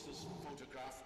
chose this photograph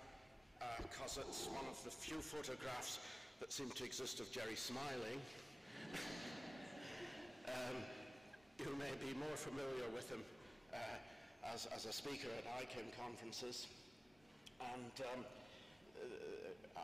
because uh, it's one of the few photographs that seem to exist of Jerry smiling. um, you may be more familiar with him uh, as, as, a speaker at ICAME conferences. And um, uh,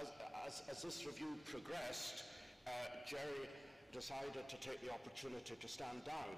as, as, as, this review progressed, uh, Jerry decided to take the opportunity to stand down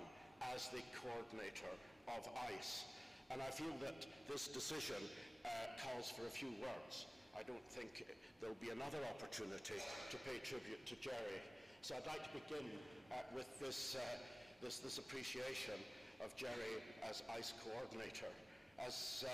as the coordinator of ICE. And I feel that this decision uh, calls for a few words. I don't think there'll be another opportunity to pay tribute to Jerry. So I'd like to begin uh, with this, uh, this, this, appreciation of Jerry as ICE coordinator. As uh,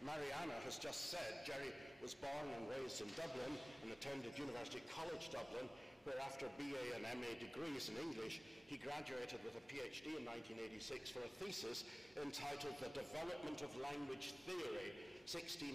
Mariana has just said, Jerry was born and raised in Dublin and attended University College Dublin, where after BA and MA degrees in English, he graduated with a PhD in 1986 for a thesis entitled The Development of Language Theory, 1600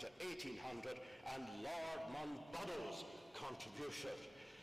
to 1800, and Lord Monboddo's contribution.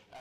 Uh,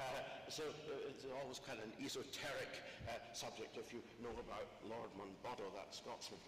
so uh, it's always kind of an esoteric uh, subject if you know about Lord Monboddo, that Scotsman.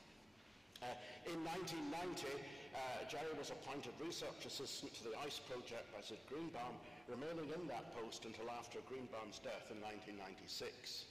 Uh, in 1990, uh, Jerry was appointed research assistant to the ICE project by Sid Greenbaum, remaining in that post until after Greenbaum's death in 1996.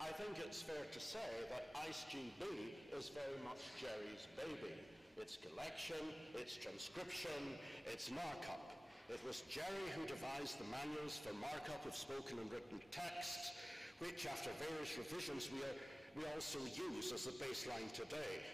I think it's fair to say that ICE-GB is very much Jerry's baby. Its collection, its transcription, its markup. It was Jerry who devised the manuals for markup of spoken and written texts, which after various revisions we, are, we also use as the baseline today.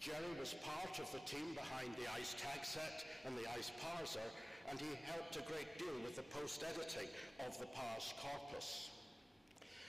Jerry was part of the team behind the ICE tag set and the ICE parser, and he helped a great deal with the post-editing of the parse corpus.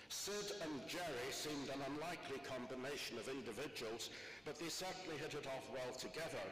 Sid and Jerry seemed an unlikely combination of individuals, but they certainly hit it off well together,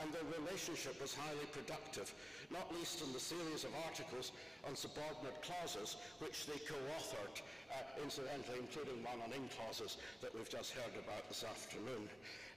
and their relationship was highly productive, not least in the series of articles on subordinate clauses which they co-authored, uh, incidentally including one on in clauses that we've just heard about this afternoon.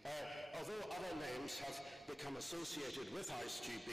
Uh, although other names have become associated with ICE-GB,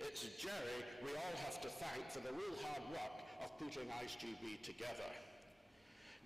it's Jerry we all have to thank for the real hard work of putting ICE-GB together.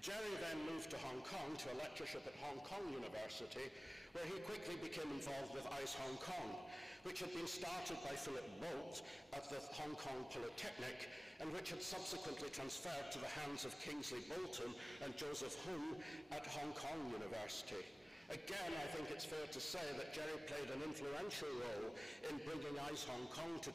Jerry then moved to Hong Kong to a lectureship at Hong Kong University, where he quickly became involved with ICE Hong Kong, which had been started by Philip Bolt at the Hong Kong Polytechnic, and which had subsequently transferred to the hands of Kingsley Bolton and Joseph Hung at Hong Kong University. Again, I think it's fair to say that Jerry played an influential role in bringing ICE Hong Kong to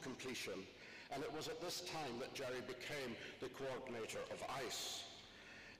completion, and it was at this time that Jerry became the coordinator of ICE.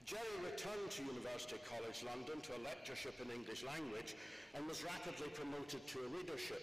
Jerry returned to University College London to a lectureship in English language and was rapidly promoted to a readership.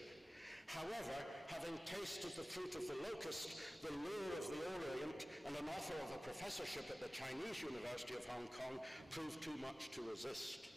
However, having tasted the fruit of the locust, the lure of the Orient, and an offer of a professorship at the Chinese University of Hong Kong proved too much to resist.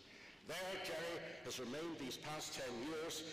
There, Jerry has remained these past 10 years,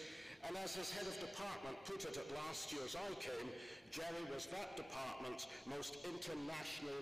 and as his head of department put it at last year's ICAME, Jerry was that department's most internationally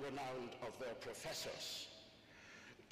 renowned of their professors.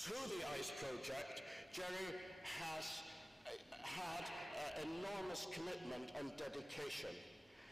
To the ICE project, Jerry has uh, had uh, enormous commitment and dedication.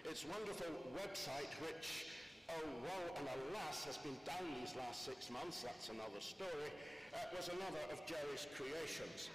Its wonderful website, which oh woe and alas has been down these last six months, that's another story, uh, was another of Jerry's creations.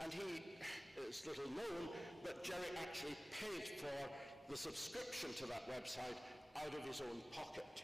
And he is little known, but Jerry actually paid for the subscription to that website out of his own pocket.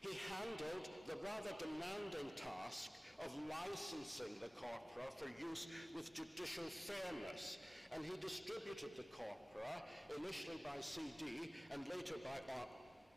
He handled the rather demanding task of licensing the corpora for use with judicial fairness, and he distributed the corpora initially by CD and later by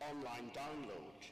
online download.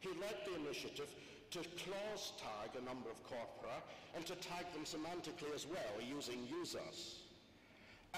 He led the initiative to clause tag a number of corpora and to tag them semantically as well using users.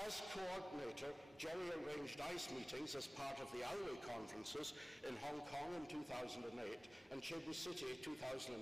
As coordinator, Jerry arranged ICE meetings as part of the IAWE conferences in Hong Kong in 2008 and Cebu City 2009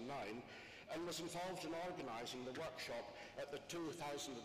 and was involved in organising the workshop at the 2016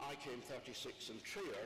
ICAME 36 in Trier,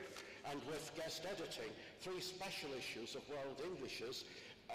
and with guest editing, three special issues of World Englishes uh,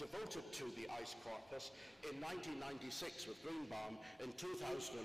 devoted to the ICE corpus in 1996 with Greenbaum, in 2004,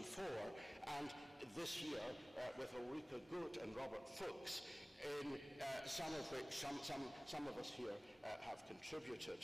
and this year uh, with Ulrike Gut and Robert Fuchs, in uh, some of which some, some, some of us here uh, have contributed.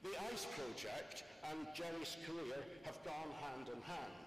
The ICE project and Jerry's career have gone hand in hand.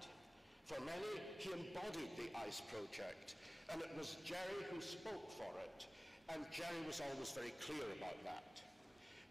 For many, he embodied the ICE project. And it was Jerry who spoke for it, and Jerry was always very clear about that.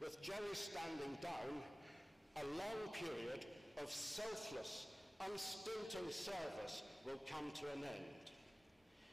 With Jerry standing down, a long period of selfless, unstinting service will come to an end.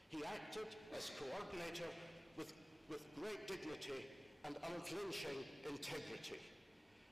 He acted as coordinator with, with great dignity and unflinching integrity.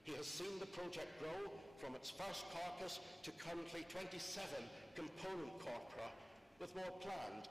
He has seen the project grow from its first corpus to currently 27 component corpora, with more planned,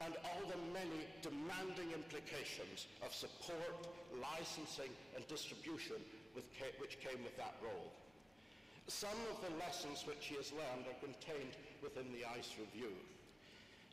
and all the many demanding implications of support, licensing and distribution which came with that role. Some of the lessons which he has learned are contained within the ICE review.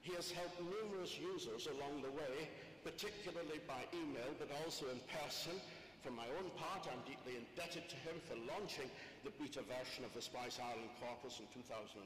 He has helped numerous users along the way, particularly by email, but also in person. For my own part, I'm deeply indebted to him for launching the beta version of the SPICE-Ireland Corpus in 2005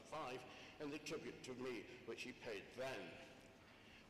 and the tribute to me which he paid then.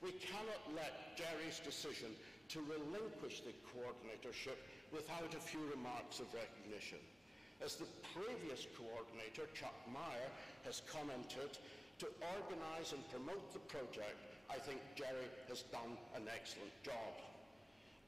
We cannot let Jerry's decision to relinquish the coordinatorship without a few remarks of recognition. As the previous coordinator, Chuck Meyer, has commented, to organise and promote the project, I think Jerry has done an excellent job.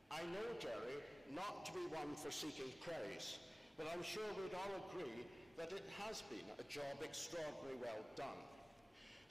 I know Jerry not to be one for seeking praise, but I'm sure we'd all agree that it has been a job extraordinarily well done.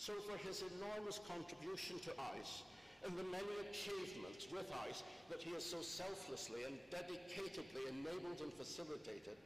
So for his enormous contribution to ICE and the many achievements with ICE that he has so selflessly and dedicatedly enabled and facilitated,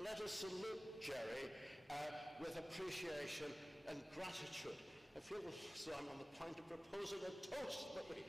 let us salute Jerry uh, with appreciation and gratitude. I feel though I'm on the point of proposing a toast, but we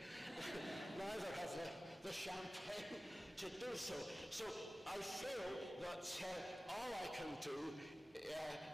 neither have the, the champagne to do so. So I feel that uh, all I can do uh,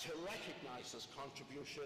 to recognize this contribution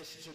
is to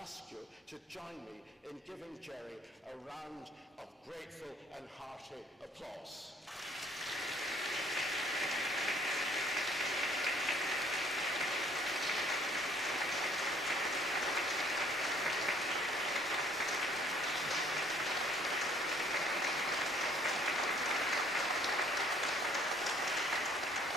ask you to join me in giving Jerry a round of grateful and hearty applause.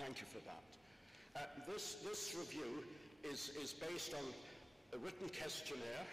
Thank you for that. Uh, this, this review is, is based on a written questionnaire.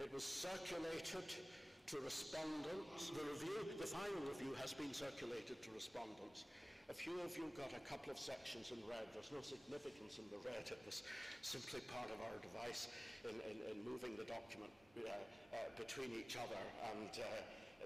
It was circulated to respondents. The review, the final review has been circulated to respondents. A few of you got a couple of sections in red. There's no significance in the red. It was simply part of our device in, in, in moving the document uh, uh, between each other. And uh,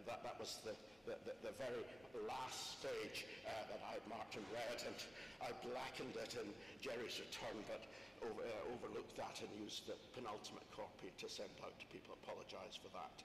that, that was the, the, the, the very last stage uh, that I marked in red, and I blackened it in Jerry's return, but over, uh, overlooked that and used the penultimate copy to send out to people. Apologise for that.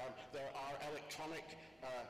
Um, there are electronic uh,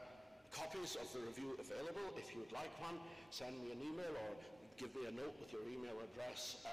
copies of the review available. If you would like one, send me an email or give me a note with your email address uh,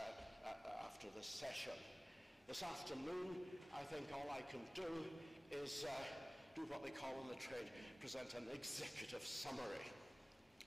uh, after this session. This afternoon, I think all I can do is uh, do what they call in the trade, present an executive summary.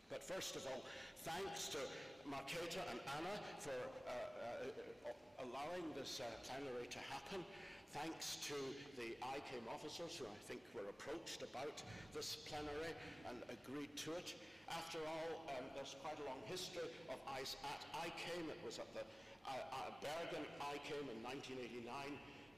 But first of all, thanks to Marketa and Anna for uh, uh, allowing this uh, plenary to happen. Thanks to the ICAME officers who I think were approached about this plenary and agreed to it. After all, um, there's quite a long history of ICE at ICAME. It was at the uh, uh, Bergen ICAME in 1989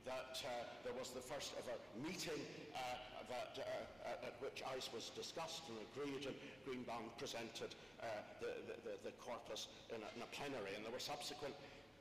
that uh, there was the first ever meeting uh, that, uh, at which ICE was discussed and agreed, and Greenbaum presented uh, the, the, the, corpus in a, in a, plenary. And there were subsequent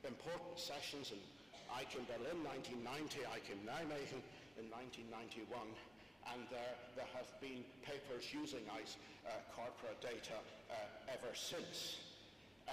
important sessions in ICAME Berlin 1990, ICAME Nijmegen in 1991, and there, there have been papers using ICE uh, corpora data uh, ever since. Uh,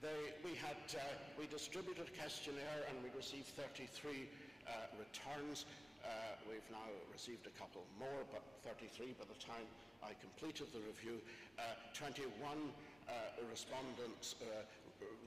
they, we, had, uh, we distributed a questionnaire and we received 33 uh, returns. Uh, we've now received a couple more, but 33 by the time I completed the review. Uh, 21 uh, respondents uh,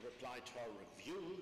replied to our review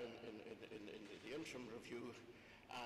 in, in, in, in, the interim review,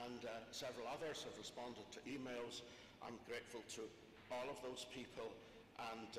and several others have responded to emails. I'm grateful to all of those people, and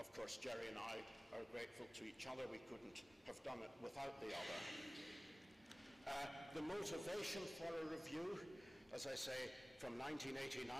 of course Jerry and I are grateful to each other. We couldn't have done it without the other. Uh, the motivation for a review, as I say, from 1989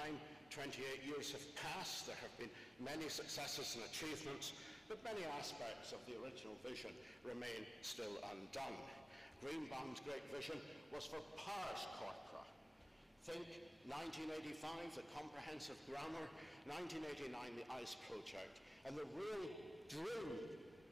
28 years have passed. There have been many successes and achievements, but many aspects of the original vision remain still undone. Greenbaum's great vision was for pars corpora. Think 1985, the comprehensive grammar, 1989, the ICE project. And the real dream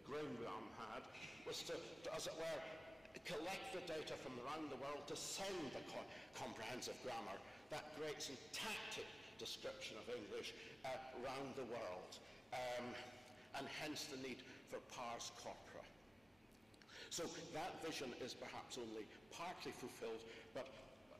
Greenbaum had was to, to, as it were, collect the data from around the world to send the co- comprehensive grammar, that great syntactic description of English, uh, around the world. Um, and hence the need for pars corpora. So that vision is perhaps only partly fulfilled, but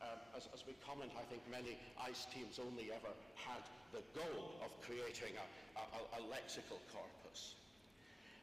um, as, as, we comment, I think many ICE teams only ever had the goal of creating a, a, a lexical corpus.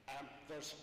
Um, there's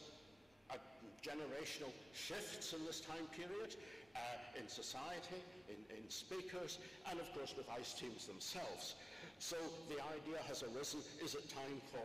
generational shifts in this time period uh, in society, in, in, speakers, and of course with ICE teams themselves. So the idea has arisen, is it time for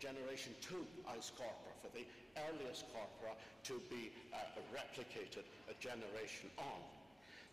generation two ICE corpora, for the earliest corpora to be uh, replicated a generation on?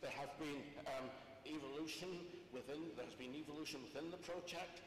There have been um, evolution within, there's been evolution within the project.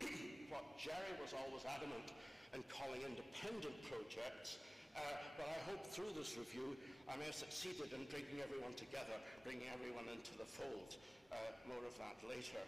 what Jerry was always adamant in calling independent projects uh, but I hope through this review I may have succeeded in bringing everyone together, bringing everyone into the fold. Uh, more of that later.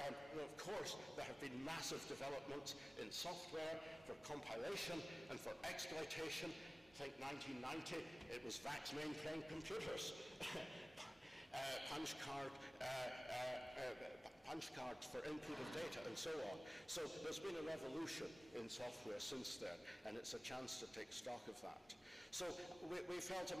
Um, of course, there have been massive developments in software for compilation and for exploitation. Think 1990, it was VAX mainframe computers. uh, punch card, uh, uh, uh punch for input of data and so on. So there's been a revolution in software since then, and it's a chance to take stock of that. So we, we felt a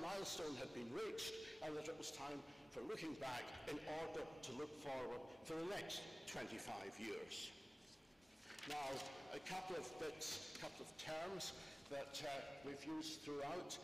milestone had been reached and that it was time for looking back in order to look forward for the next 25 years. Now, a couple of bits, a couple of terms that uh, we've used throughout.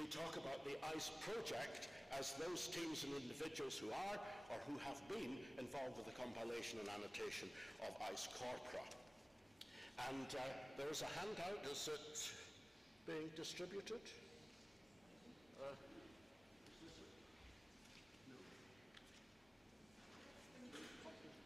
We talk about the ICE project as those teams and individuals who are or who have been involved with the compilation and annotation of ICE corpora. And uh, there is a handout. Is it being distributed? Uh,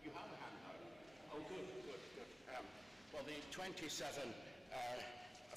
you have a handout? Oh, good, good, good. Um, well, the 27 uh,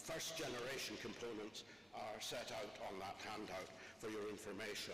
first generation components are set out on that handout for your information.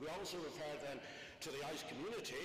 We also refer then to the ICE community,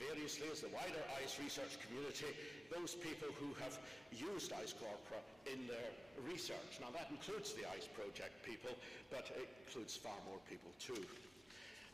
variously as the wider ICE research community, those people who have used ICE Corpora in their research. Now that includes the ICE project people, but it includes far more people too.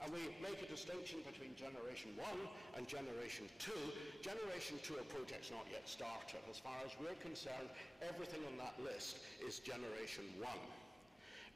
And we make a distinction between Generation 1 and Generation 2. Generation 2, a project's not yet started. As far as we're concerned, everything on that list is Generation 1.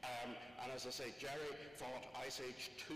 Um, and as I say, Jerry thought Ice Age 2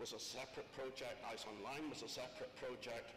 was a separate project, ICE Online was a separate project.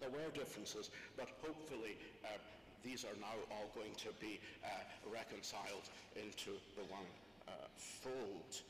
There were differences, but hopefully uh, these are now all going to be uh, reconciled into the one uh, fold.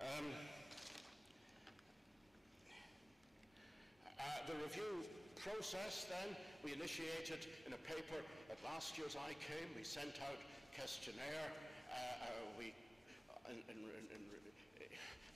Um, uh, the review process then, we initiated in a paper at last year's ICAME. We sent out questionnaire. Uh, uh, we and, and, and,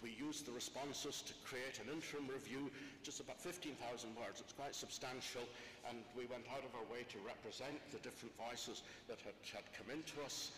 we used the responses to create an interim review, just about 15,000 words. It's quite substantial, and we went out of our way to represent the different voices that had, had come into us.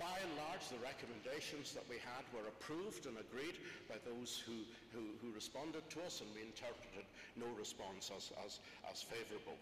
By and large, the recommendations that we had were approved and agreed by those who, who, who responded to us, and we interpreted no response as, as, as favourable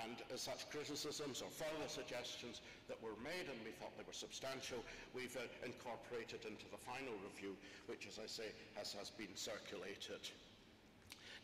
and uh, such criticisms or further suggestions that were made and we thought they were substantial, we've uh, incorporated into the final review, which, as I say, has, has been circulated.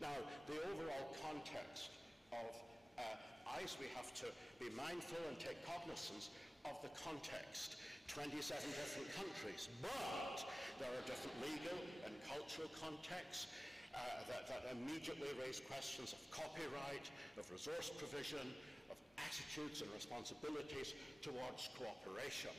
Now, the overall context of uh, ICE, we have to be mindful and take cognizance of the context. 27 different countries, but there are different legal and cultural contexts, uh, that, that immediately raise questions of copyright, of resource provision, of attitudes and responsibilities towards cooperation.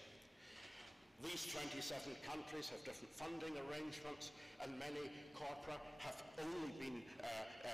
These 27 countries have different funding arrangements and many corpora have only been uh, uh,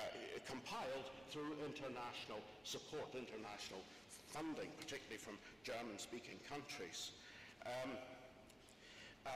compiled through international support, international funding, particularly from German-speaking countries. Um, uh,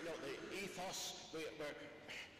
you know, the ethos, we're,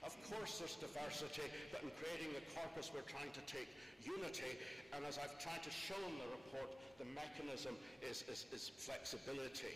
Of course there's diversity, but in creating the corpus we're trying to take unity, and as I've tried to show in the report, the mechanism is, is, is flexibility.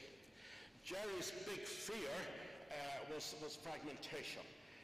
Jerry's big fear uh, was, was fragmentation.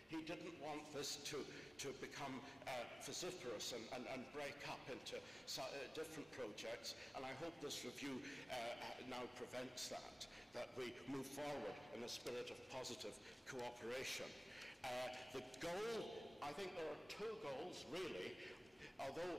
He didn't want this to, to become uh, vociferous and, and, and, break up into so, uh, different projects, and I hope this review uh, now prevents that, that we move forward in a spirit of positive cooperation. Uh, the goal, I think there are two goals really, although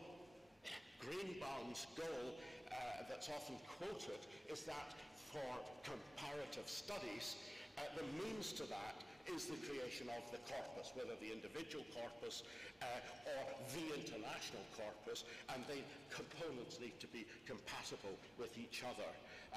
Greenbaum's goal uh, that's often quoted is that for comparative studies, uh, the means to that is the creation of the corpus, whether the individual corpus uh, or the international corpus, and the components need to be compatible with each other.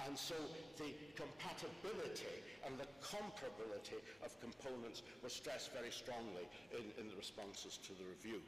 And so the compatibility and the comparability of components were stressed very strongly in, in the responses to the review.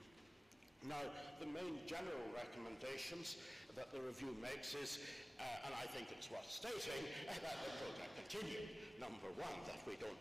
Now, the main general recommendations that the review makes is, uh, and I think it's worth stating, that the project continue. Number one, that we don't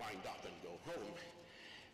wind up and go home.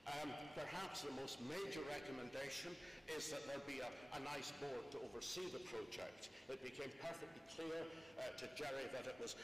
Um, perhaps the most major recommendation is that there be a, a, nice board to oversee the project. It became perfectly clear uh, to Jerry that it was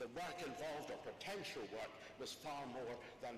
the work involved or potential work was far more than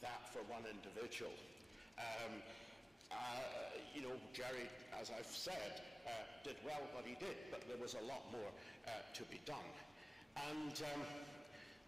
that for one individual. Um, uh, you know, Jerry, as I've said, uh, did well what he did, but there was a lot more uh, to be done. And um,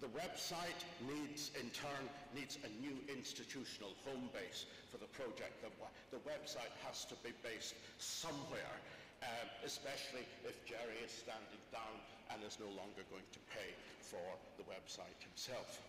the website needs, in turn, needs a new institutional home base for the project. The, the website has to be based somewhere, um, especially if Jerry is standing down and is no longer going to pay for the website himself.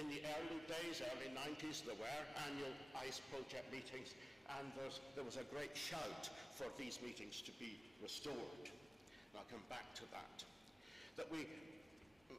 In the early days, early 90s, there were annual ICE project meetings and there was a great shout for these meetings to be restored. And I'll come back to that. That we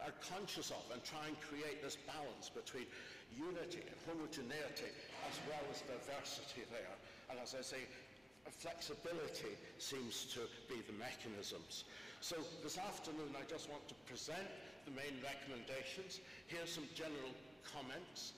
are conscious of and try and create this balance between unity and homogeneity as well as diversity there. And as I say, flexibility seems to be the mechanisms. So this afternoon I just want to present the main recommendations. Here's some general comments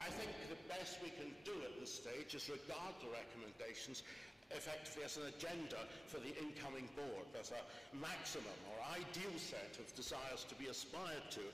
I think the best we can do at this stage is regard the recommendations effectively as an agenda for the incoming board, as a maximum or ideal set of desires to be aspired to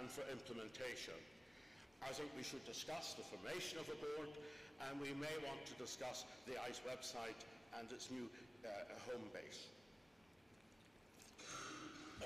and for implementation. I think we should discuss the formation of a board and we may want to discuss the ICE website and its new uh, home base.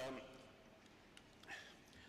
Um,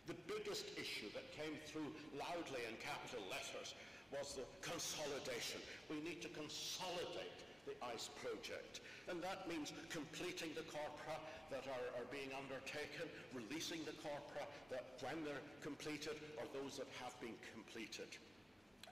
the biggest issue that came through loudly in capital letters was the consolidation. We need to consolidate the ICE project. And that means completing the corpora that are, are being undertaken, releasing the corpora that when they're completed or those that have been completed.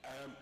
Um,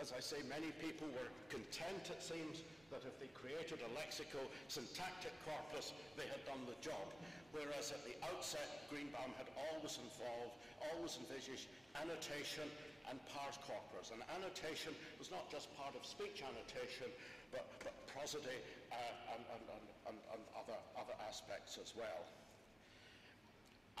as I say, many people were content, it seems, that if they created a lexico-syntactic corpus, they had done the job. Whereas at the outset, Greenbaum had always involved, always envisaged annotation and pars corpus. And annotation was not just part of speech annotation, but, but prosody uh, and, and, and, and other, other aspects as well.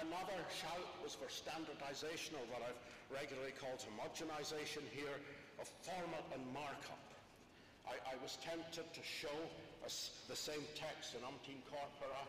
Another shout was for standardization, or what I've regularly called homogenization here, of format and markup. I, I was tempted to show the same text in umpteen corpora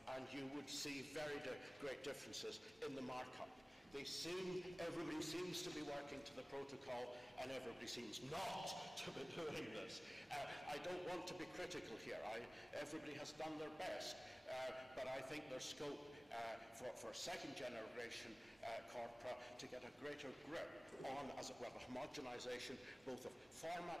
and you would see very di great differences in the markup. They seem, everybody seems to be working to the protocol and everybody seems not to be doing this. Uh, I don't want to be critical here. I, everybody has done their best, uh, but I think there's scope uh, for, for second generation uh, corpora to get a greater grip on, as it were, the homogenization both of format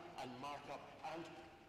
and markup and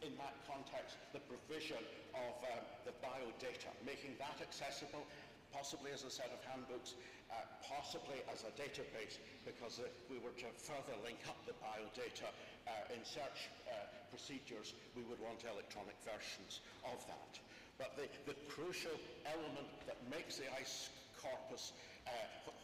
in that context, the provision of um, the biodata, making that accessible, possibly as a set of handbooks, uh, possibly as a database, because if we were to further link up the biodata uh, in search uh, procedures, we would want electronic versions of that. But the, the crucial element that makes the ICE corpus uh,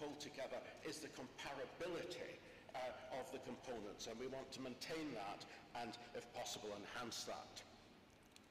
hold together is the comparability uh, of the components, and we want to maintain that and, if possible, enhance that.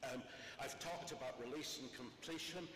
Um, I've talked about release and completion,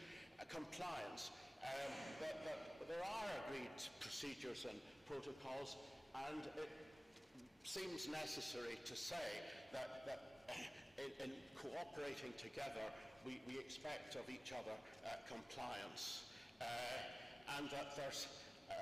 uh, compliance, um, but, but, there are agreed procedures and protocols, and it, seems necessary to say that, that in, in cooperating together, we, we expect of each other uh, compliance. Uh, and that there's, uh,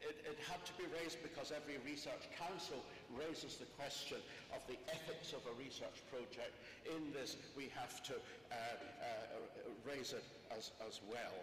it, it, had to be raised because every research council raises the question of the ethics of a research project. In this, we have to uh, uh, raise it as, as well.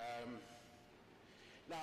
Um, now,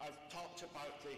I've talked about the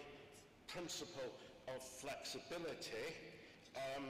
principle of flexibility. Um,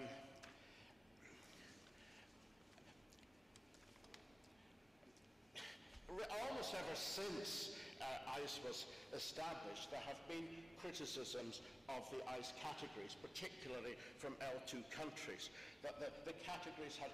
almost ever since uh, ICE was established, there have been criticisms of the ICE categories, particularly from L2 countries, that the, the categories had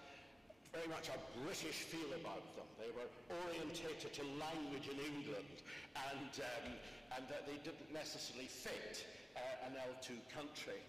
very much a British feel about them. They were orientated to language in England and, um, and that they didn't necessarily fit uh, an L2 country.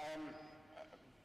Um,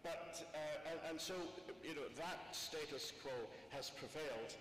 but, uh, and, and, so, you know, that status quo has prevailed.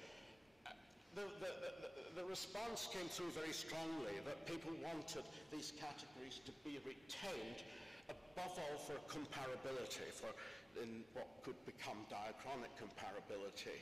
The, the, the, the, response came through very strongly that people wanted these categories to be retained above all for comparability, for in what could become diachronic comparability.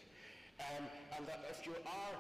Um, and that if you are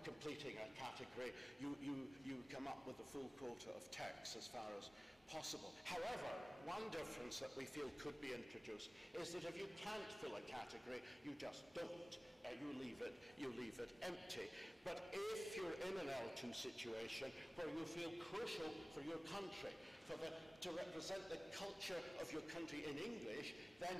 completing a category, you, you, you come up with the full quota of text as far as possible. However, one difference that we feel could be introduced is that if you can't fill a category, you just don't. Uh, you leave it, you leave it empty. But if you're in an L2 situation where you feel crucial for your country, for the, to represent the culture of your country in English, then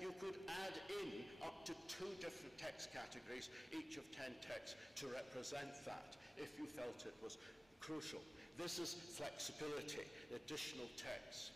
you could add in up to two different text categories, each of 10 texts, to represent that if you felt it was crucial. This is flexibility, additional text.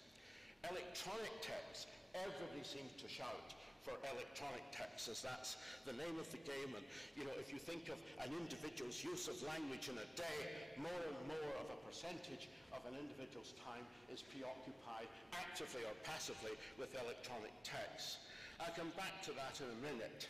Electronic text, everybody seems to shout for electronic text as that's the name of the game. And, you know, if you think of an individual's use of language in a day, more and more of a percentage of an individual's time is preoccupied actively or passively with electronic text. I'll come back to that in a minute.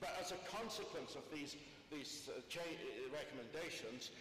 But as a consequence of these, these uh, cha- recommendations,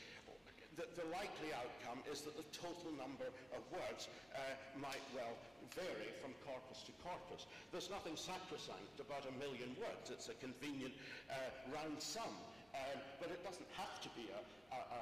the, the, likely outcome is that the total number of words uh, might well vary from corpus to corpus. There's nothing sacrosanct about a million words. It's a convenient uh, round sum. Um, but it doesn't have to be a, a,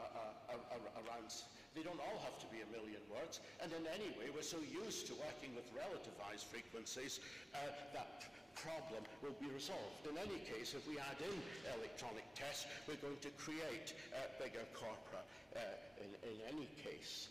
a, a round They don't all have to be a million words. And in any way, we're so used to working with relativized frequencies uh, that problem will be resolved. In any case, if we add in electronic tests, we're going to create uh, bigger corpora uh, in, in, any case.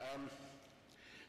Um,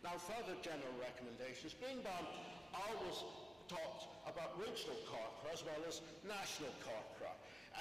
now, further general recommendations. Greenbaum always talked about regional corpora as well as national corpora.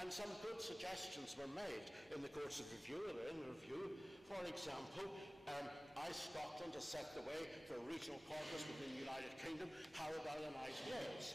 And some good suggestions were made in the course of review, or in the review. For example, um, ICE Scotland has set the way for regional corpus within the United Kingdom. How about ICE Wales?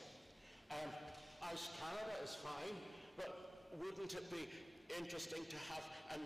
Um, ICE Canada is fine, but wouldn't it be interesting to have, an,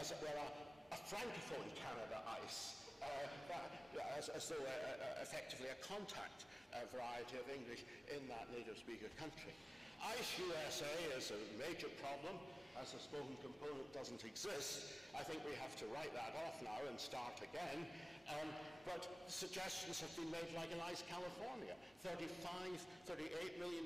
as it were, a, a francophone Canada ICE? uh, as, as, though uh, uh, effectively a contact variety of English in that native speaker country. ICE USA is a major problem as a spoken component doesn't exist. I think we have to write that off now and start again. Um, but suggestions have been made like in ICE California. 35, 38 million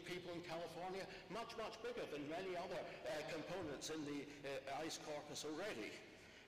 people in California, much, much bigger than many other uh, components in the uh, ICE corpus already.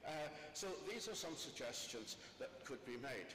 Uh, so these are some suggestions that could be made.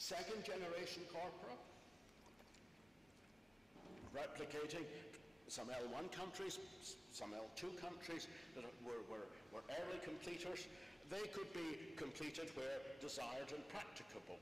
Second generation corpora, replicating some L1 countries, some L2 countries that were, were, were early completers, they could be completed where desired and practicable.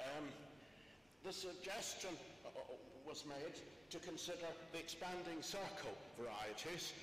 Um, the suggestion uh, was made to consider the expanding circle varieties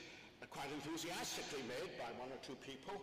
quite enthusiastically made by one or two people,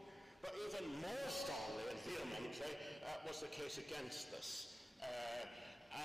but even more strongly and vehemently uh, was the case against this. Uh,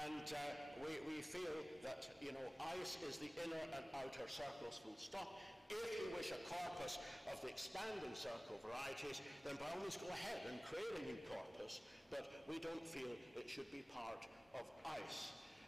and uh, we, we feel that, you know, ICE is the inner and outer circles full stop. If you wish a corpus of the expanding circle varieties, then by all means go ahead and create a new corpus, but we don't feel it should be part of ICE.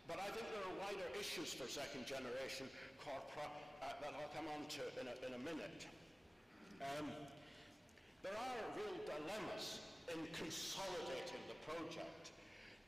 But I think there are wider issues for second generation corpora uh, that I'll come on to in a, in a minute. Um, there are real dilemmas in consolidating the project.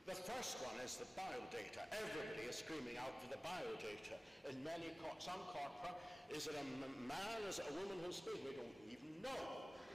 The first one is the biodata. Everybody is screaming out for the biodata. In many, some corpora, is it a man, is it a woman who's speaking? We don't even know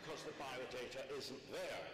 because the biodata isn't there.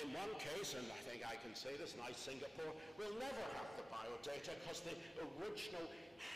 In one case, and I think I can say this, nice Singapore, we'll never have the biodata because the original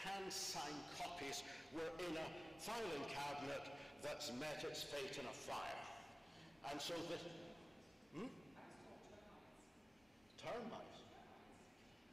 hand-signed copies were in a filing cabinet that's met its fate in a fire. And so the... Hmm? Termites.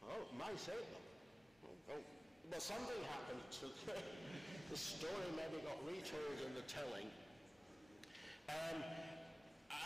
Oh, mice ate them. Oh. Well, something happened to the story maybe got retold in the telling. Um,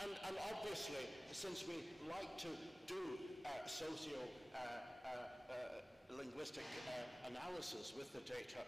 and, and, obviously, since we like to do uh, socio-linguistic uh, uh, uh, analysis with the data,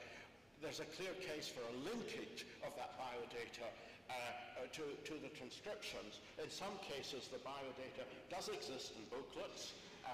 there's a clear case for a linkage of that biodata uh, to, to, the transcriptions. In some cases, the biodata does exist in booklets. Uh,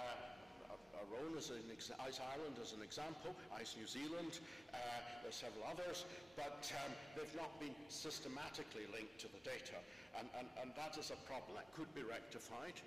Rhone as an ex- ICE Ireland as an example, ICE New Zealand, uh, there's several others, but um, they've not been systematically linked to the data, and, and, and that is a problem that could be rectified.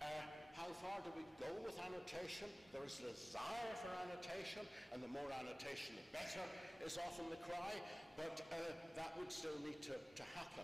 Uh, how far do we go with annotation? There is a desire for annotation, and the more annotation, the better, is often the cry, but uh, that would still need to, to happen.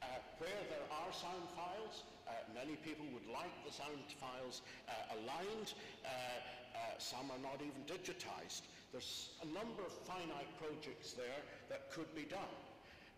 Uh, where there are sound files, uh, many people would like the sound files uh, aligned. Uh, uh, some are not even digitized. There's a number of finite projects there that could be done.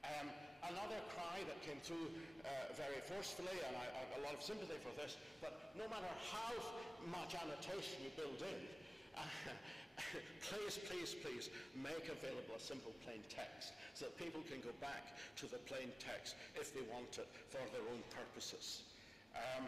Um, another cry that came through very forcefully, and I, I, have a lot of sympathy for this, but no matter how much annotation you build in, please, please, please make available a simple plain text so that people can go back to the plain text if they want it for their own purposes. Um,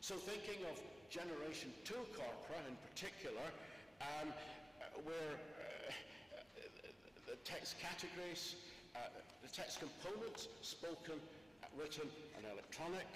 so thinking of Generation 2 corpora in particular, um, where uh, the text categories, uh, the text components, spoken, written and electronic,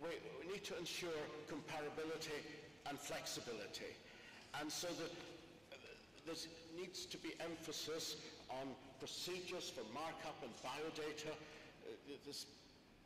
we, we, need to ensure comparability and flexibility. And so the, there needs to be emphasis on procedures for markup and biodata, uh, this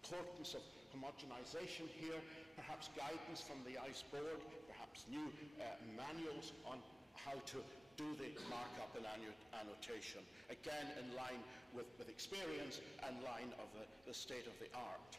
importance of homogenization here, perhaps guidance from the ICE board, perhaps new uh, manuals on how to do the markup and annotation, again in line with, with experience and line of the, the state of the art.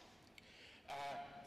Uh,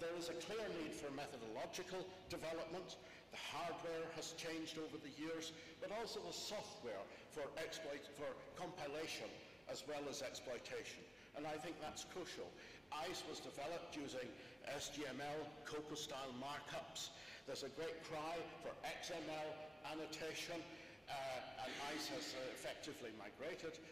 there is a clear need for methodological development. The hardware has changed over the years, but also the software for, exploit, for compilation as well as exploitation. And I think that's crucial. ICE was developed using SGML, COCOA-style markups. There's a great cry for XML annotation, uh, and ICE has uh, effectively migrated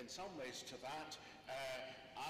in some ways to that. Uh,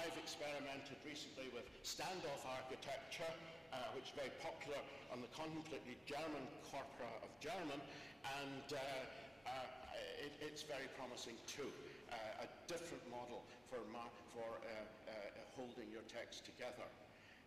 I've experimented recently with standoff architecture, uh, which is very popular on the completely German corpora of German, and uh, uh, it, it's very promising too. a different model for, for holding your text together.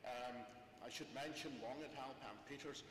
Um, I should mention Wong et al., Pam Peters,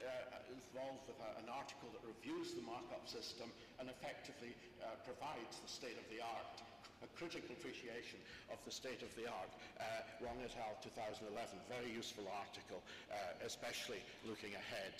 uh, involved with a, an article that reviews the markup system and effectively uh, provides the state of the art, a critical appreciation of the state of the art. Uh, Wong et al. 2011, very useful article, uh, especially looking ahead.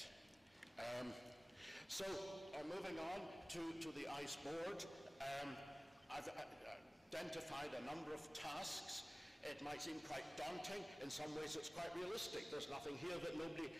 Um, so uh, moving on to, to the ICE board, um, I've uh, identified a number of tasks it might seem quite daunting. In some ways, it's quite realistic. There's nothing here that nobody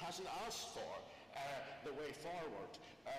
hasn't asked for. Uh, the way forward. Uh,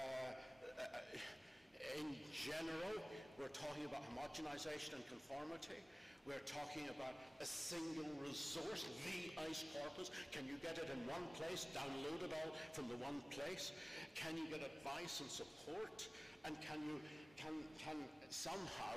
uh, in general, we're talking about homogenization and conformity. We're talking about a single resource, the ICE corpus. Can you get it in one place, download it all from the one place? Can you get advice and support? And can you can, can somehow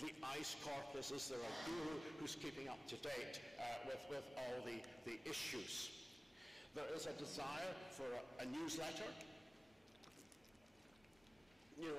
the ICE corpus, is there a guru who's keeping up to date uh, with, with all the, the issues? There is a desire for a, a newsletter. You know,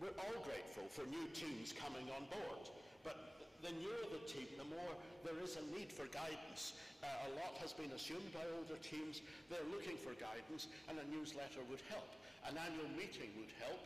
we're all grateful for new teams coming on board, but the newer the team, the more there is a need for guidance. Uh, a lot has been assumed by older teams. They're looking for guidance, and a newsletter would help. An annual meeting would help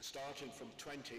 starting from 2018.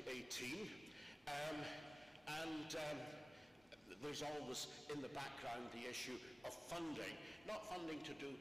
Um, and um, there's always in the background the issue of funding. Not funding to do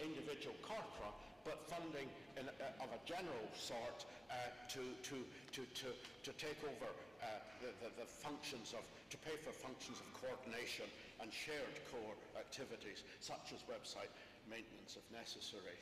individual corpora, but funding in, uh, of a general sort uh, to, to, to, to, to take over uh, the, the, the functions of, to pay for functions of coordination and shared core activities, such as website maintenance if necessary.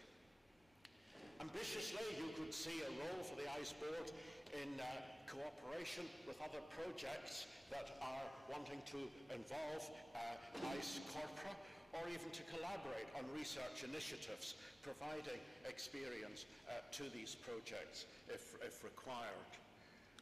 Ambitiously, you could see a role for the ICE board in uh, cooperation with other projects that are wanting to involve uh, ICE corpora or even to collaborate on research initiatives, providing experience uh, to these projects if, if required.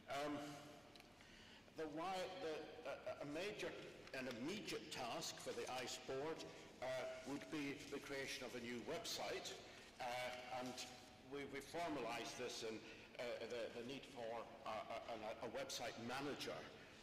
Um, the, the, a major and immediate task for the ICE board uh, would be the creation of a new website, uh, and we, we formalised this in uh, the, the, need for a, a, a, website manager,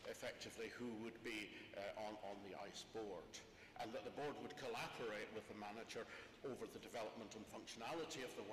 effectively, who would be uh, on, on the ICE board and that the board would collaborate with the manager over the development and functionality of the,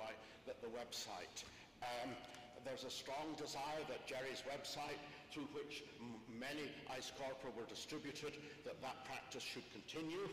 the, the website. Um, there's a strong desire that Jerry's website, through which many ICE Corpora were distributed, that that practice should continue,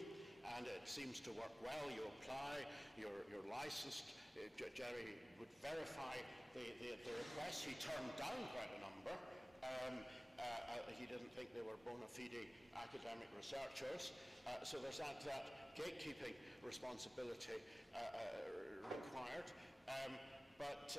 and it seems to work well. You apply, you're, you're licensed, uh, Jerry would verify the, the, the requests. He turned down quite a number. Um, uh, he didn't think they were bona fide academic researchers. Uh, so there's that, that gatekeeping responsibility uh, uh, required. Um, but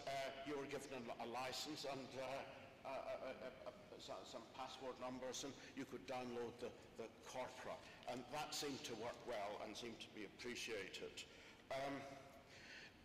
you were given a, a license and some password numbers and you could download the, the corpora. And that seemed to work well and seemed to be appreciated. Um,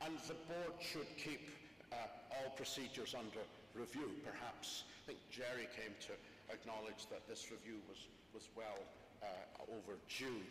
and the board should keep uh, all procedures under review, perhaps. I think Jerry came to acknowledge that this review was, was well uh, overdue.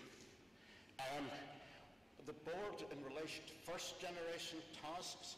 Um, the board, in relation to first generation tasks,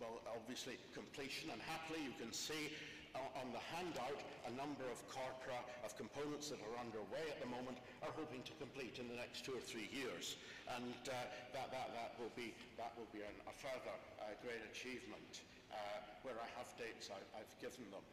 well, obviously completion, and happily you can see on the handout, a number of corpora of components that are underway at the moment are hoping to complete in the next two or three years. And uh, that, that, that will be, that will be an, a further uh, great achievement uh, where I have dates I, have given them.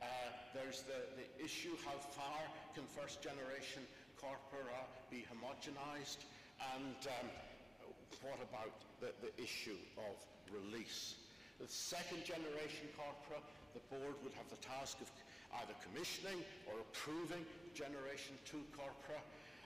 Uh, there's the, the issue, how far can first generation corpora be homogenized? And um, what about the, the issue of release? The second generation corpora the board would have the task of either commissioning or approving Generation 2 corpora.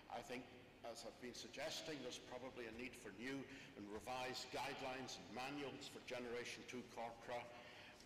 I think, as I've been suggesting, there's probably a need for new and revised guidelines and manuals for Generation 2 corpora.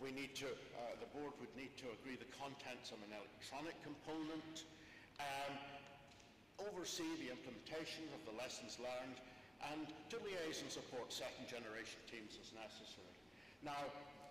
We need to, uh, the board would need to agree the contents of an electronic component, um, oversee the implementation of the lessons learned, and to liaise and support second generation teams as necessary. Now,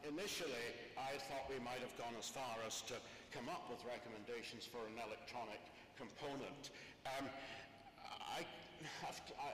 initially, I thought we might have gone as far as to come up with recommendations for an electronic component. Um, I, I,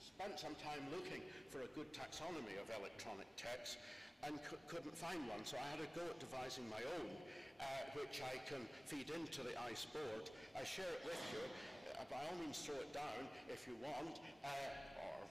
spent some time looking for a good taxonomy of electronic text and couldn't find one, so I had a go at devising my own, uh, which I can feed into the ICE board. I share it with you. Uh, by all means, throw it down if you want, uh, or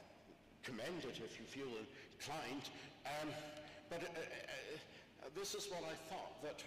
commend it if you feel inclined. Um, but uh, uh, uh, this is what I thought, that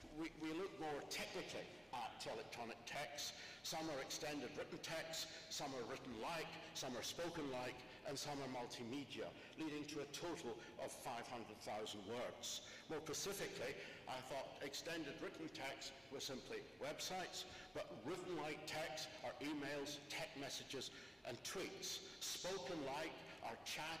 we, we look more technically at electronic text. Some are extended written text, some are written like, some are spoken like, and some are multimedia, leading to a total of 500,000 words. More specifically, I thought extended written text were simply websites, but written like text are emails, text messages, and tweets. Spoken like are chat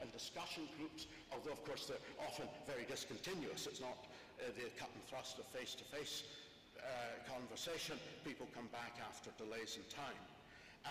and discussion groups, although of course they're often very discontinuous. It's not uh, the cut and thrust of face-to-face uh, conversation. People come back after delays in time.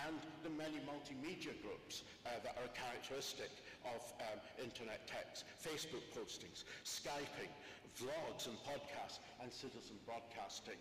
And the many multimedia groups uh, that are characteristic of um, internet text, Facebook postings, Skyping, vlogs and podcasts, and citizen broadcasting.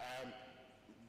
Um,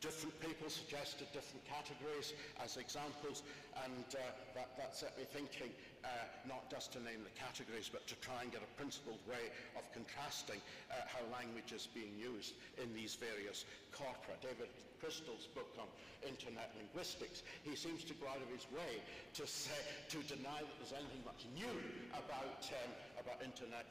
different people suggested different categories as examples, and uh, that, that, set me thinking uh, not just to name the categories, but to try and get a principled way of contrasting uh, how language is being used in these various corpora. David Crystal's book on internet linguistics, he seems to go out of his way to say, to deny that there's anything much new about, um, about internet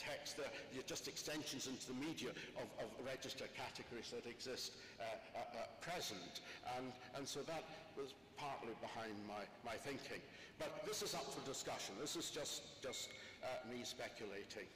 text. They're, they're just extensions into the media of, of registered categories that exist uh, at, at present. And, and so that was partly behind my, my thinking. But this is up for discussion. This is just, just uh, me speculating.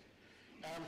Um,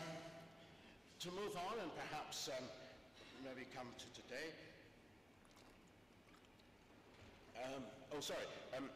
to move on and perhaps um, maybe come to today, um, oh, sorry. Um,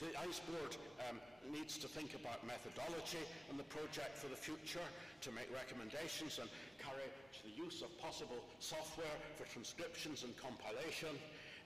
the ICE board um, needs to think about methodology and the project for the future to make recommendations and encourage the use of possible software for transcriptions and compilation.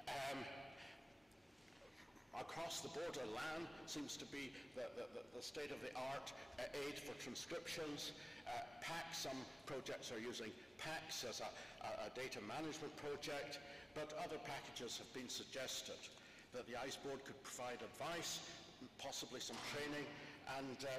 Um, across the border, ELAN seems to be the, the, the state-of-the-art uh, aid for transcriptions. Uh, some projects are using PAX as a, a, a data management project but other packages have been suggested that the ICE board could provide advice, possibly some training, and uh,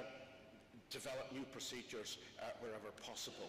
develop new procedures uh, wherever possible.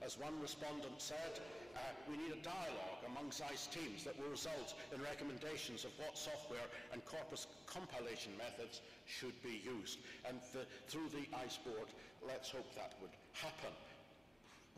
As one respondent said, uh, we need a dialogue amongst ICE teams that will result in recommendations of what software and corpus compilation methods should be used. And the, through the ICE board, let's hope that would happen.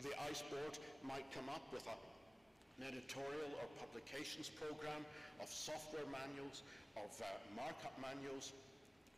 The ICE board might come up with a an editorial or publications program of software manuals, of uh, markup manuals,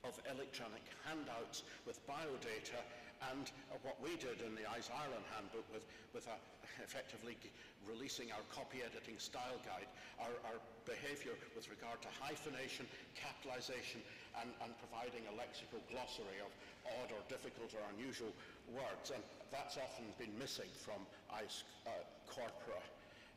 of electronic handouts with biodata and uh, what we did in the ICE Ireland handbook with, with a, effectively releasing our copy editing style guide, our, our behaviour with regard to hyphenation, capitalisation and, and providing a lexical glossary of odd or difficult or unusual words. And that's often been missing from ICE uh, corpora.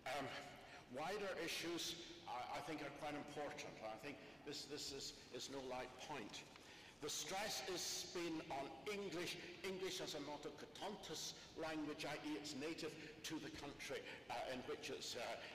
Um, wider issues, I, I, think, are quite important. I think this, this is, is no light point. The stress is been on English, English as an autochthonous language, i.e. it's native to the country uh, in which uh,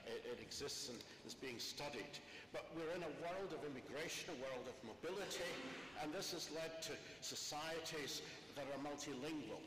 it, it, exists and is being studied. But we're in a world of immigration, a world of mobility, and this has led to societies that are multilingual,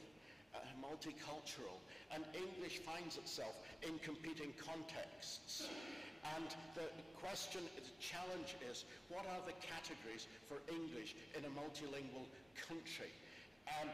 uh, multicultural, and English finds itself in competing contexts. And the question, the challenge is, what are the categories for English in a multilingual country? Um,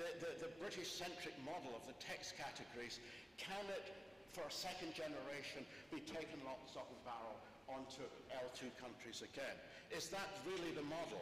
the, the, the British-centric model of the text categories, can it, for a second generation, be taken lock, stock and barrel onto L2 countries again? Is that really the model?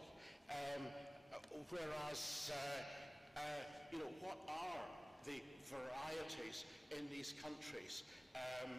Um, whereas, uh, uh, you know, what are the varieties in these countries um,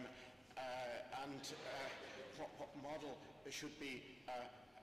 uh, and uh, what, model should be uh,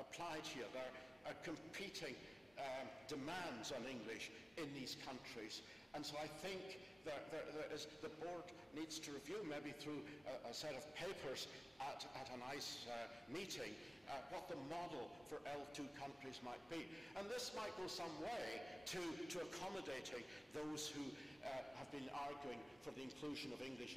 applied here. There are competing um, demands on English in these countries. And so I think that the board needs to review, maybe through a, a set of papers at, at an ICE uh, meeting, uh, what the model for L2 countries might be. And this might go some way to, to accommodating those who uh, have been arguing for the inclusion of English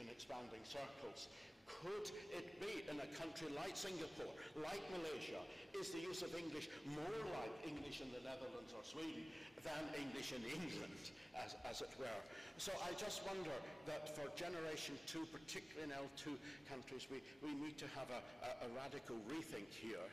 in expanding circles. Could it be in a country like Singapore, like Malaysia, is the use of English more like English in the Netherlands or Sweden than English in England, as, as it were? So I just wonder that for Generation 2, particularly in L2 countries, we, we need to have a, a, a radical rethink here.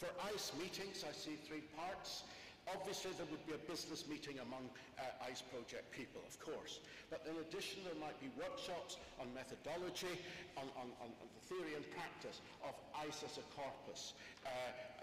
For ICE meetings, I see three parts. Obviously, there would be a business meeting among uh, ICE project people, of course. But in addition, there might be workshops on methodology, on, on, on the theory and practice of ICE as a corpus. Uh,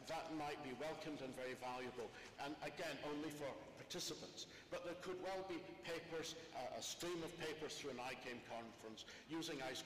that might be welcomed and very valuable. And again, only for participants. But there could well be papers, uh, a stream of papers through an ICAME conference using ICE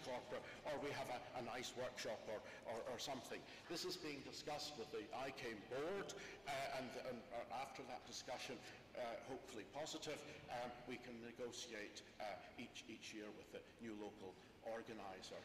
or we have a, an ICE workshop or, or, or, something. This is being discussed with the ICAME board, uh, and, and uh, after that discussion, uh, hopefully positive, um, we can negotiate uh, each, each year with the new local organiser.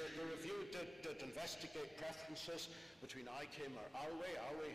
The, the, review did, did, investigate preferences between ICAME or IAWE. IAWE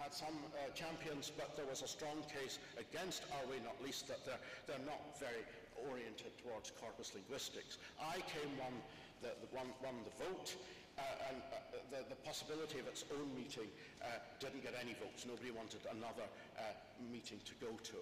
had some uh, champions, but there was a strong case against IAWE, not least that they're, they're not very oriented towards corpus linguistics. ICAME won the, the, won, won the vote. uh, and uh, the, the possibility of its own meeting uh, didn't get any votes. Nobody wanted another uh, meeting to go to.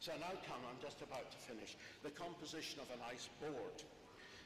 So now come, I'm just about to finish, the composition of an ICE board.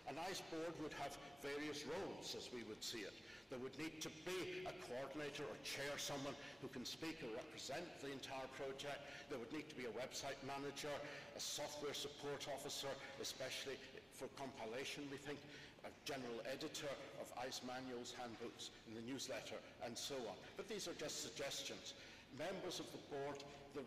An ICE board would have various roles as we would see it. There would need to be a coordinator or chair, someone who can speak or represent the entire project. There would need to be a website manager, a software support officer, especially for compilation, we think, a general editor of ICE manuals, handbooks, in the newsletter, and so on. But these are just suggestions. Members of the board, the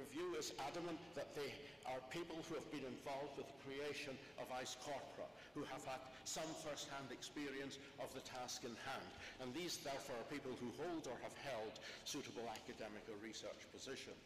review is adamant that they are people who have been involved with the creation of ICE Corpora who have had some first-hand experience of the task in hand. And these, therefore, are people who hold or have held suitable academic or research position.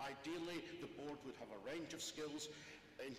Ideally, the board would have a range of skills,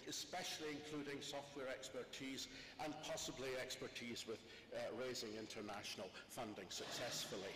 especially including software expertise and possibly expertise with uh, raising international funding successfully.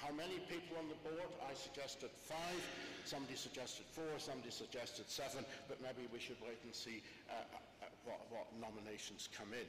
How many people on the board? I suggested five. Somebody suggested four. Somebody suggested seven. But maybe we should wait and see uh, what, what nominations come in.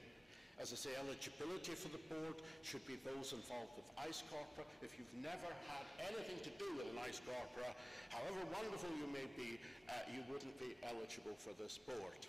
As I say, eligibility for the board should be those involved with ICE Corpora. If you've never had anything to do with an ICE Corpora, however wonderful you may be, uh, you wouldn't be eligible for this board.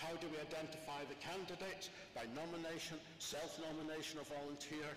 How do we identify the candidates? By nomination, self-nomination or volunteer.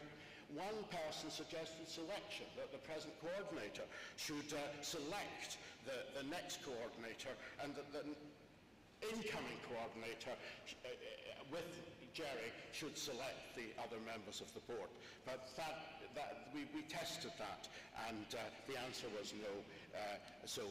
One person suggested selection, that the present coordinator should uh, select the, the next coordinator and that the incoming coordinator uh, with Jerry should select the other members of the board. But that, that, we, we tested that and uh, the answer was no. Uh, so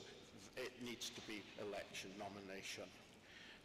it needs to be election nomination.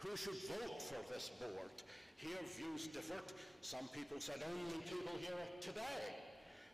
Who should vote for this board? Here views differed. Some people said only people here today.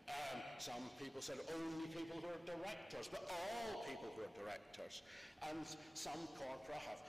Um, some people said only people who are directors, but all people who are directors. And some corpora have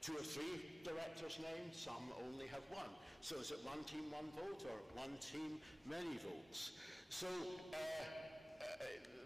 two or three directors named, some only have one. So is it one team, one vote, or one team, many votes? So uh, uh,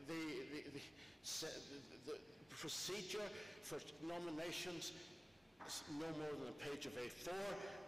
the, the, the, the, procedure for nominations no more than a page of A4,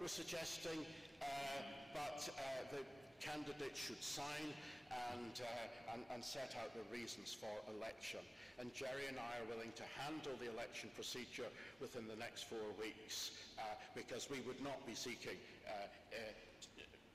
we're suggesting, uh, but uh, the candidates should sign and, uh, and, and set out the reasons for election. And Jerry and I are willing to handle the election procedure within the next four weeks uh, because we would not be seeking uh, uh,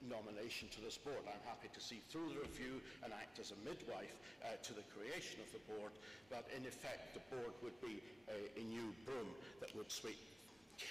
nomination to this board. I'm happy to see through the review and act as a midwife uh, to the creation of the board, but in effect the board would be a, a new broom that would sweep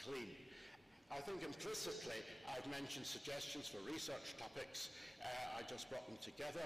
clean. I think implicitly I've mentioned suggestions for research topics. Uh, I just brought them together.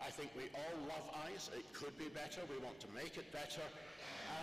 I think we all love ICE. It could be better. We want to make it better.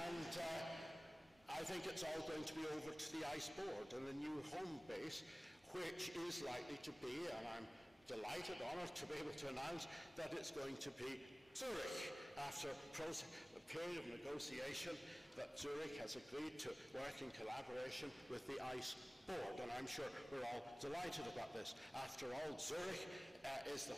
And uh, I think it's all going to be over to the ICE board and the new home base, which is likely to be, and I'm delighted, honoured to be able to announce that it's going to be Zurich after a period of negotiation that Zurich has agreed to work in collaboration with the ICE board, and I'm sure we're all delighted about this. After all, Zurich uh, is the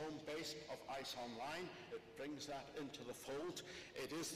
home base of ICE Online. It brings that into the fold. It is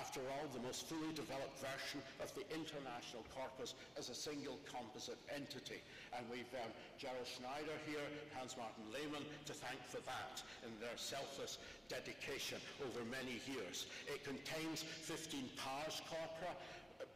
after all, the most fully developed version of the international corpus as a single composite entity. And we've um, Gerold Schneider here, Hans-Martin Lehmann, to thank for that in their selfless dedication over many years. It contains 15 parsed corpora,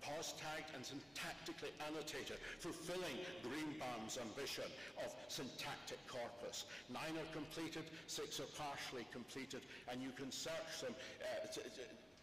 POS tagged and syntactically annotated, fulfilling Greenbaum's ambition of syntactic corpus. Nine are completed, six are partially completed, and you can search them uh,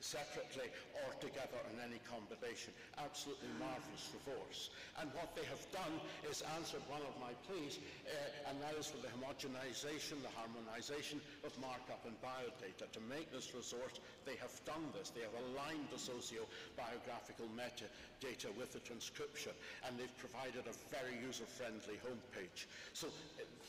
separately or together in any combination. Absolutely marvellous resource. And what they have done is answered one of my pleas, uh, and that is for the homogenization, the harmonization of markup and biodata. To make this resource, they have done this. They have aligned the socio-biographical metadata with the transcription, and they've provided a very user-friendly homepage. So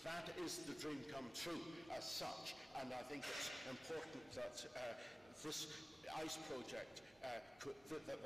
that is the dream come true as such, and I think it's important that uh, this ICE project, uh, the, the,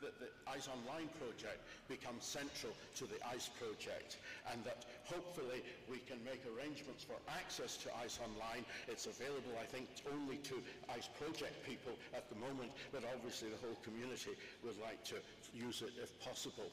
the, the, ICE Online project becomes central to the ICE project and that hopefully we can make arrangements for access to ICE Online. It's available, I think, only to ICE project people at the moment, but obviously the whole community would like to use it if possible.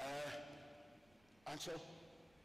Uh, and so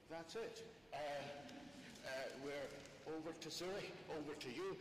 that's it. Uh, uh, we're over to Zurich, over to you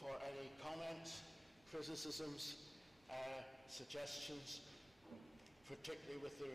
for any comments, criticisms, uh, suggestions, particularly with the,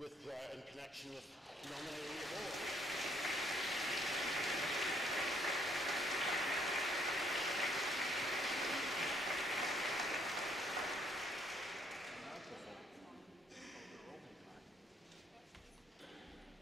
with, uh, in connection with nominating the board.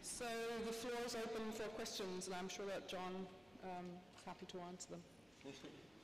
So the floor is open for questions, and I'm sure that John um, is happy to answer them.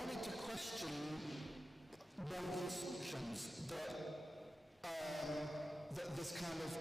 wanted to question one of the assumptions that, um, that this kind of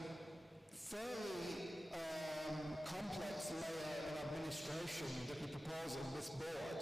fairly um, complex layer of administration that you propose in this board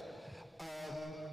um,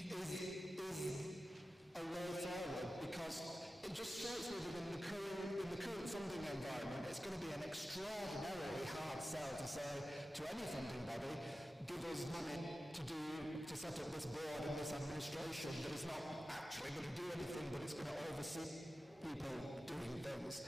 is, is a way forward because it just strikes me that in the current, in the current funding environment, it's going to be an extraordinarily hard sell to say to any funding body, give us money to do, to set up this board and this administration that is not actually going to do anything, but it's going to oversee people doing things.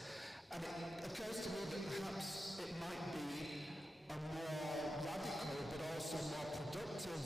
And it occurs to me that perhaps it might be a more radical but also more productive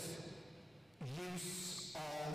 use of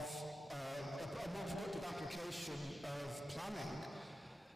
uh, a, a more productive application of planning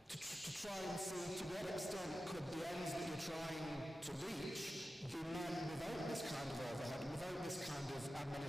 to, to try and see to what extent could the ends that you're trying to reach be met without this kind of overhead and without this kind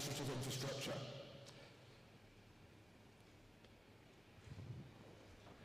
of administrative infrastructure.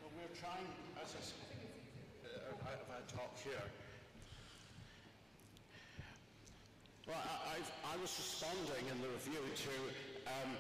Well, we're trying, as I, s- uh, I- if I talk here. Well, I, I've, I was responding in the review to um,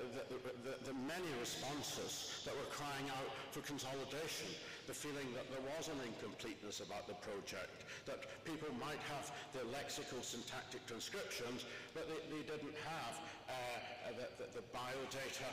the, the, the many responses that were crying out for consolidation, the feeling that there was an incompleteness about the project, that people might have the lexical syntactic transcriptions, but they, they didn't have uh, the, the, the biodata,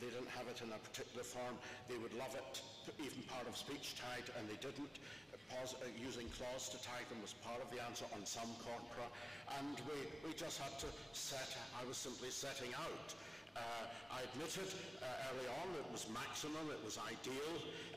they didn't have it in a particular form, they would love it, even part of speech tied, and they didn't. Pos- uh, using CLAWS to tie them was part of the answer on some corpora, and we, we just had to set, I was simply setting out. Uh, I admitted uh, early on it was maximum, it was ideal.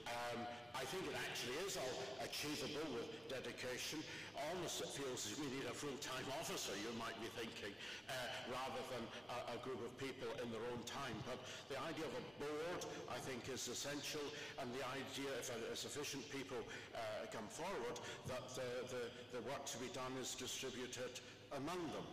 Um, I think it actually is all achievable with dedication. Almost it feels as we need a full-time officer, you might be thinking, uh, rather than a, a group of people in their own time. But the idea of a board, I think, is essential, and the idea, if uh, sufficient people uh, come forward, that the, the, the work to be done is distributed among them.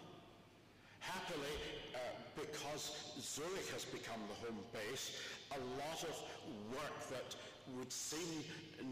Happily, uh, because Zurich has become the home base, a lot of work that would seem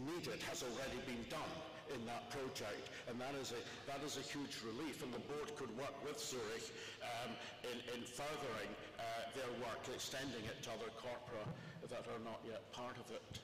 needed has already been done in that project, and that is a, that is a huge relief, and the board could work with Zurich um, in, in furthering uh, their work, extending it to other corpora that are not yet part of it.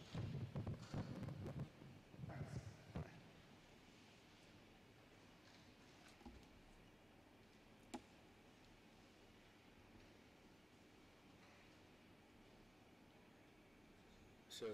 So,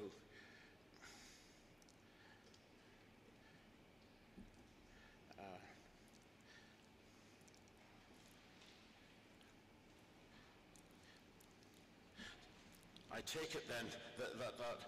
I take it then that, that, that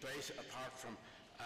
base, apart from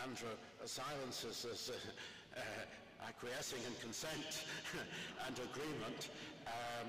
Andrew, uh, silences is uh, uh, acquiescing in consent and agreement. Um,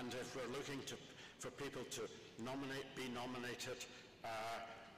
and if we're looking to, for people to nominate, be nominated, uh,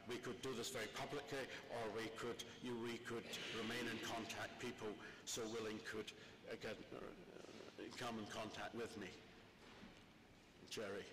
we could do this very publicly, or we could, you, we could remain in contact. People so willing could uh, get, uh, come in contact with me. Jerry.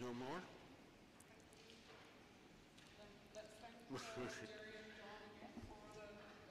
No more? Let's thank uh, Jerry and John again for the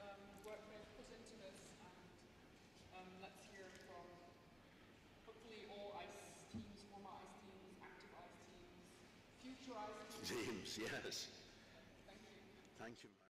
um, work they've put into this, and um, let's hear from hopefully all ICE teams, former ICE teams, active ICE teams, future ICE teams. James, yes. Thank you. Thank you.